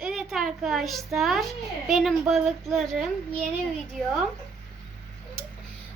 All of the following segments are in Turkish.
Evet arkadaşlar, benim balıklarım yeni video.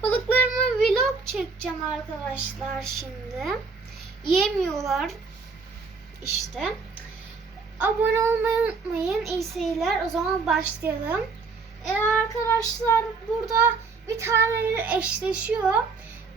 Balıklarıma vlog çekeceğim arkadaşlar şimdi. Yemiyorlar işte. Abone olmayı unutmayın. İyi seyirler. O zaman başlayalım. Ee, arkadaşlar burada bir taneleri eşleşiyor.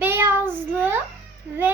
Beyazlı ve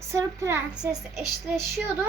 sarı prenses eşleşiyordu.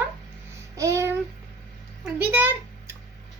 Ee, bir de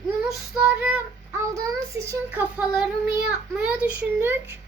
Yunusları aldığımız için kafalarını yapmaya düşündük.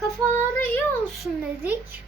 Kafaları iyi olsun dedik.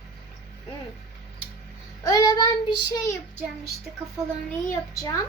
Öyle ben bir şey yapacağım işte kafalarını iyi yapacağım.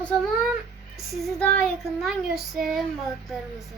O zaman sizi daha yakından gösterelim balıklarımızı.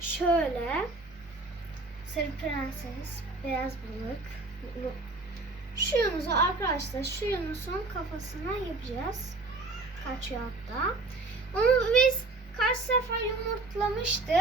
Şöyle sarı prenses, beyaz balık. Şu Yunus'u arkadaşlar şu Yunus'un kafasına yapacağız. Kaçıyor hatta. Onu biz kaç sefer yumurtlamıştı.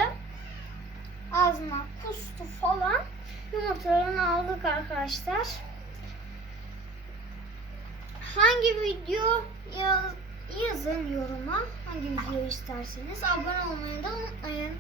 Ağzına kustu falan. Yumurtalarını aldık arkadaşlar. Hangi video yaz, yazın yoruma. Hangi video isterseniz. Abone olmayı da unutmayın.